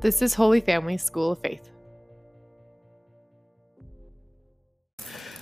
This is Holy Family School of Faith.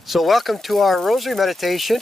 So, welcome to our Rosary Meditation.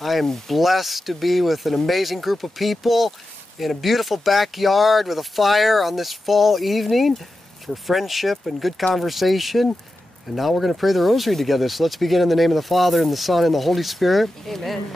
I am blessed to be with an amazing group of people in a beautiful backyard with a fire on this fall evening for friendship and good conversation. And now we're going to pray the Rosary together. So, let's begin in the name of the Father, and the Son, and the Holy Spirit. Amen.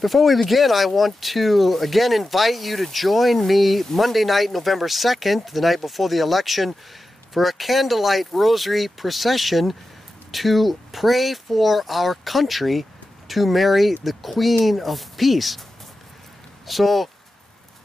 Before we begin, I want to again invite you to join me Monday night, November 2nd, the night before the election, for a candlelight rosary procession to pray for our country to Mary the Queen of Peace. So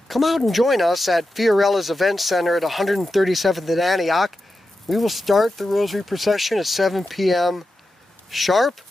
come out and join us at Fiorella's Event Center at 137th and Antioch. We will start the rosary procession at 7 p.m. sharp.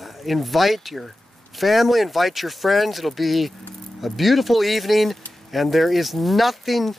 Uh, invite your family, invite your friends. It'll be a beautiful evening, and there is nothing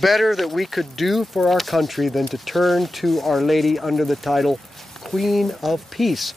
better that we could do for our country than to turn to Our Lady under the title Queen of Peace.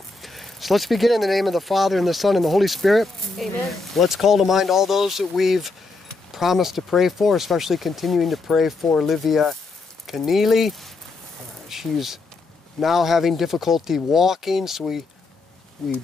So let's begin in the name of the Father, and the Son, and the Holy Spirit. Amen. Let's call to mind all those that we've promised to pray for, especially continuing to pray for Livia Keneally. Uh, she's now having difficulty walking, so we we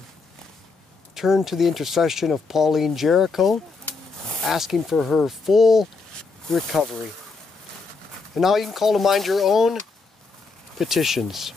turn to the intercession of Pauline Jaricot, asking for her full recovery. And now you can call to mind your own petitions.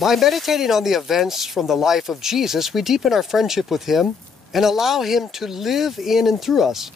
By meditating on the events from the life of Jesus, we deepen our friendship with Him and allow Him to live in and through us,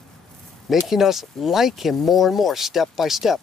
making us like Him more and more, step by step.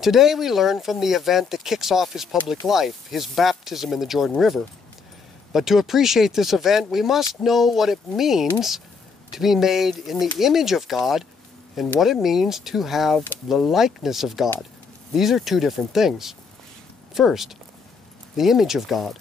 Today we learn from the event that kicks off His public life, His baptism in the Jordan River. But to appreciate this event, we must know what it means to be made in the image of God and what it means to have the likeness of God. These are two different things. First, the image of God.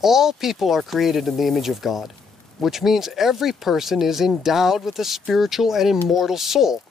All people are created in the image of God, which means every person is endowed with a spiritual and immortal soul.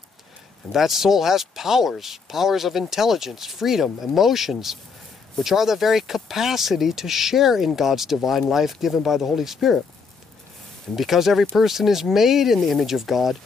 And that soul has powers powers of intelligence, freedom, emotions which are the very capacity to share in God's divine life given by the Holy Spirit. And because every person is made in the image of God,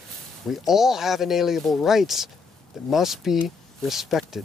we all have inalienable rights that must be respected.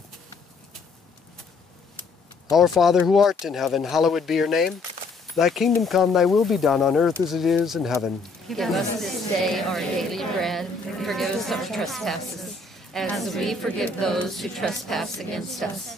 Our Father who art in heaven, hallowed be your name. Thy kingdom come, thy will be done on earth as it is in heaven. Give us this day our daily bread. Forgive us our trespasses, as we forgive those who trespass against us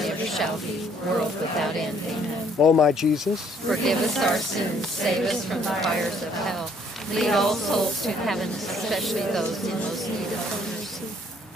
shall be, world without end. Amen. O my Jesus, Forgive us our sins, save us from the fires of hell. Lead all souls to heaven, especially those in most need of mercy.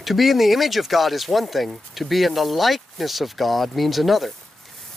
to be in the image of God is one thing, to be in the likeness of God means another.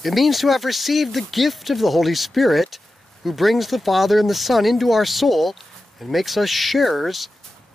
It means to have received the gift of the Holy Spirit, who brings the Father and the Son into our soul and makes us sharers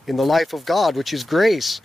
in the life of God, which is grace,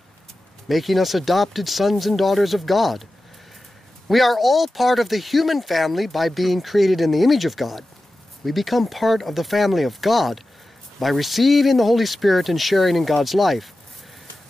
making us adopted sons and daughters of God. We are all part of the human family by being created in the image of God. We become part of the family of God by receiving the Holy Spirit and sharing in God's life.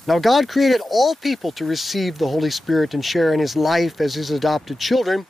Now, God created all people to receive the Holy Spirit and share in His life as His adopted children,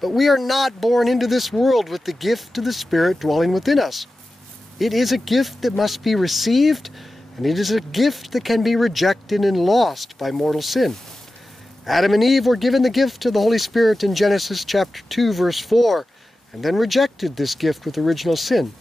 but we are not born into this world with the gift of the Spirit dwelling within us. It is a gift that must be received, and it is a gift that can be rejected and lost by mortal sin. Adam and Eve were given the gift of the Holy Spirit in Genesis chapter 2, verse 4, and then rejected this gift with original sin.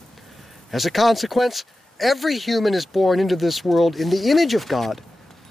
As a consequence, every human is born into this world in the image of God,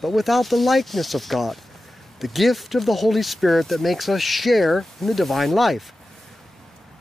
but without the likeness of God, the gift of the Holy Spirit that makes us share in the divine life.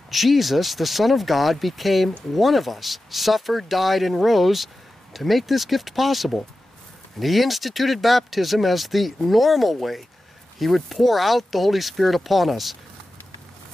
Jesus, the Son of God, became one of us, suffered, died, and rose to make this gift possible. And he instituted baptism as the normal way he would pour out the Holy Spirit upon us.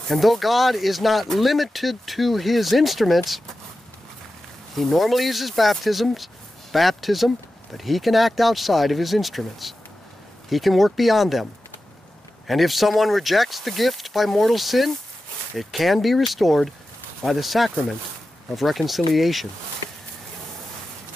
And though God is not limited to his instruments, he normally uses baptisms, baptism, but he can act outside of his instruments. He can work beyond them. And if someone rejects the gift by mortal sin, it can be restored by the sacrament of reconciliation.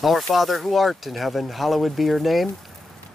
Our Father who art in heaven, hallowed be your name.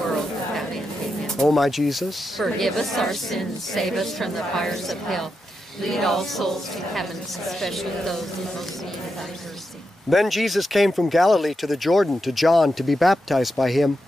world without end. Amen. O my Jesus, Forgive us our sins, save us from the fires of hell. Lead all souls to heaven, especially those in most need of thy mercy. Then Jesus came from Galilee to the Jordan to John to be baptized by him.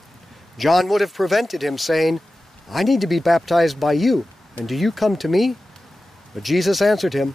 John would have prevented him, saying, I need to be baptized by you, and do you come to me? But Jesus answered him,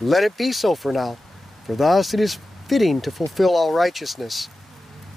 Let it be so for now, for thus it is fitting to fulfill all righteousness.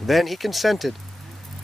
Then he consented,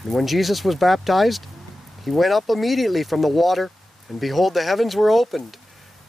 and when Jesus was baptized, he went up immediately from the water, and behold, the heavens were opened,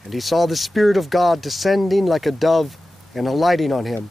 and he saw the Spirit of God descending like a dove and alighting on him.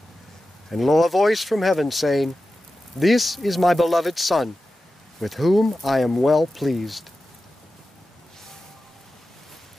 And lo, a voice from heaven saying, This is my beloved Son, with whom I am well pleased.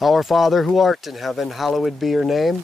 Our Father who art in heaven, hallowed be your name.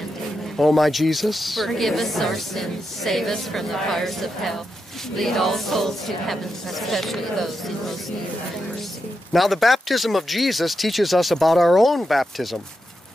O my Jesus, Forgive us our sins, save us from the fires of hell. Lead all souls to heaven, especially those in most need of thy mercy. Now, the baptism of Jesus teaches us about our own baptism.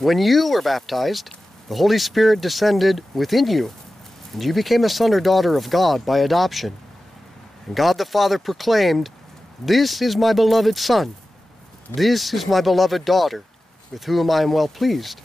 When you were baptized, the Holy Spirit descended within you, and you became a son or daughter of God by adoption. And God the Father proclaimed, This is my beloved Son. This is my beloved daughter, with whom I am well pleased.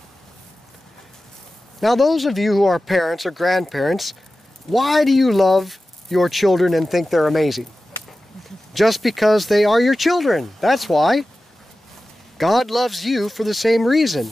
Now, those of you who are parents or grandparents, why do you love your children and think they're amazing? Just because they are your children. That's why. God loves you for the same reason.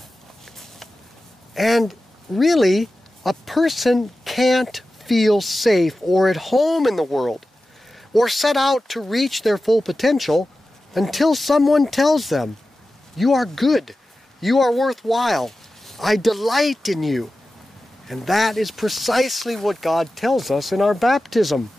And really, a person can't feel safe or at home in the world or set out to reach their full potential until someone tells them, You are good. You are worthwhile. I delight in you. And that is precisely what God tells us in our baptism.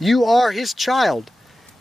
You are His child.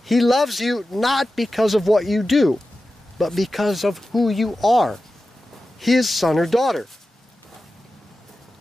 He loves you not because of what you do, but because of who you are, His son or daughter.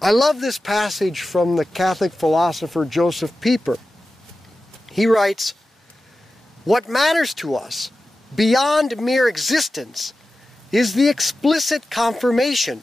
I love this passage from the Catholic philosopher Josef Pieper. He writes, What matters to us, beyond mere existence, is the explicit confirmation.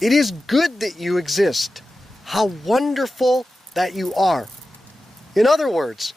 It is good that you exist. How wonderful that you are. In other words,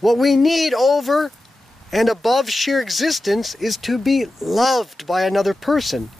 what we need over and above sheer existence is to be loved by another person.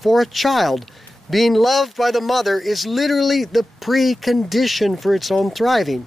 For a child, being loved by the mother is literally the precondition for its own thriving.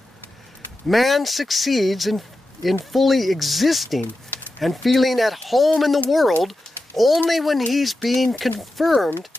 Man succeeds in, in fully existing and feeling at home in the world only when he's being confirmed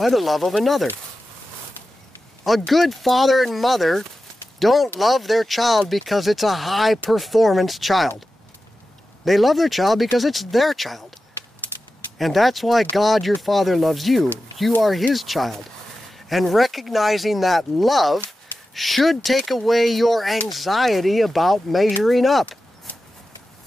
by the love of another. A good father and mother don't love their child because it's a high performance child. They love their child because it's their child. And that's why God, your Father, loves you. You are His child. And recognizing that love should take away your anxiety about measuring up.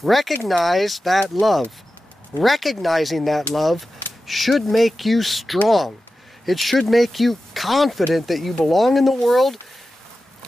Recognize that love. Recognizing that love should make you strong. It should make you confident that you belong in the world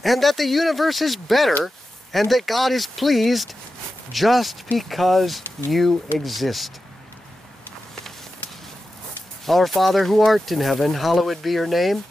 and that the universe is better and that God is pleased just because you exist. Our Father who art in heaven, hallowed be your name.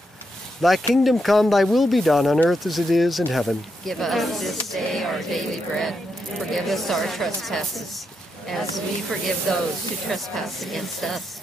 Thy kingdom come, thy will be done on earth as it is in heaven. Give us this day our daily bread. Forgive us our trespasses, as we forgive those who trespass against us.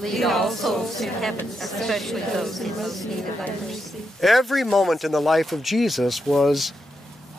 Lead all souls to heaven, especially those in most need of thy mercy. every moment in the life of Jesus was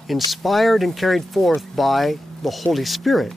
inspired and carried forth by the Holy Spirit.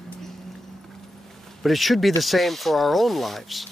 But it should be the same for our own lives.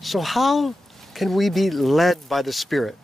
So, how can we be led by the Spirit?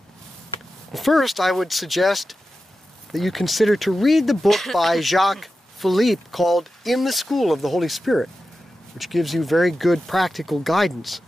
First, I would suggest that you consider to read the book by Jacques Philippe called In the School of the Holy Spirit, which gives you very good practical guidance.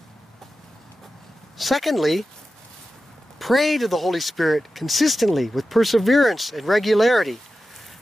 Secondly, pray to the Holy Spirit consistently with perseverance and regularity.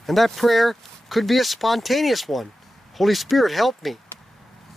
And that prayer could be a spontaneous one Holy Spirit, help me.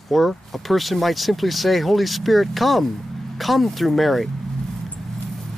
Or a person might simply say, Holy Spirit, come, come through Mary.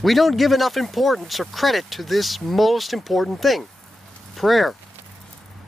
We don't give enough importance or credit to this most important thing prayer.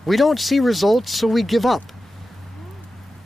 We don't see results, so we give up.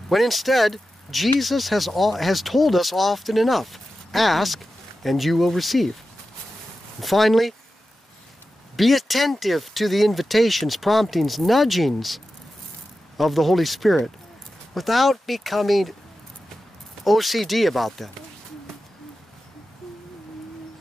When instead, Jesus has, all, has told us often enough ask, and you will receive. And finally, be attentive to the invitations, promptings, nudgings of the Holy Spirit without becoming OCD about them.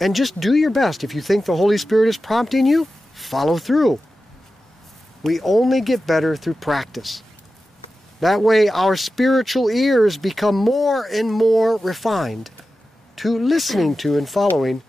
And just do your best. If you think the Holy Spirit is prompting you, follow through. We only get better through practice. That way, our spiritual ears become more and more refined to listening to and following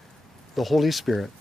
the Holy Spirit.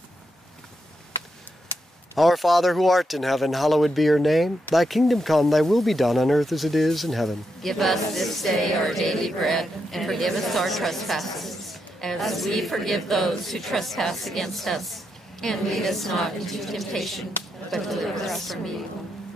Our Father who art in heaven, hallowed be your name. Thy kingdom come, thy will be done on earth as it is in heaven. Give us this day our daily bread, and forgive us our trespasses, as we forgive those who trespass against us. And lead us not into temptation, but deliver us from evil.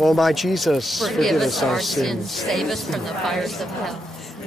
O my Jesus, Forgive us our sins, save us from the fires of hell.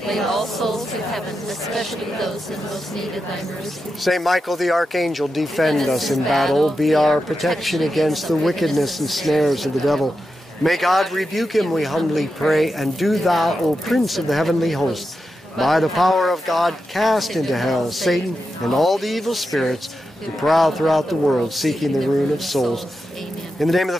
Lead all souls to heaven, especially those in most need of thy mercy. Saint Michael the Archangel, defend us in battle. Be our protection against the wickedness and snares of the devil. May God rebuke him, we humbly pray. And do thou, O Prince of the heavenly host, by the power of God, cast into hell Satan and all the evil spirits who prowl throughout the world, seeking the ruin of souls. Amen. In the name of the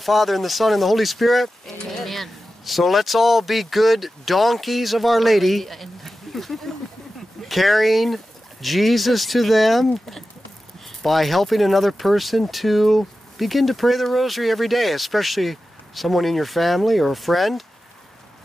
Father, and the Son, and the Holy Spirit. Amen. So let's all be good donkeys of Our Lady, carrying Jesus to them by helping another person to begin to pray the rosary every day, especially someone in your family or a friend.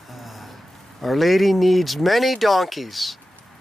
Uh, Our Lady needs many donkeys,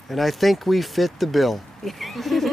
and I think we fit the bill.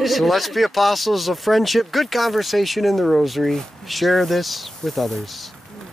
so let's be apostles of friendship, good conversation in the rosary. Share this with others.